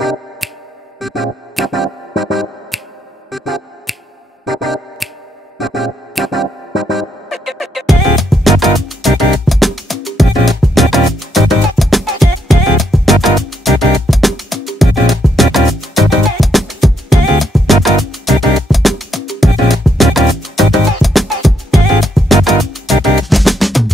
you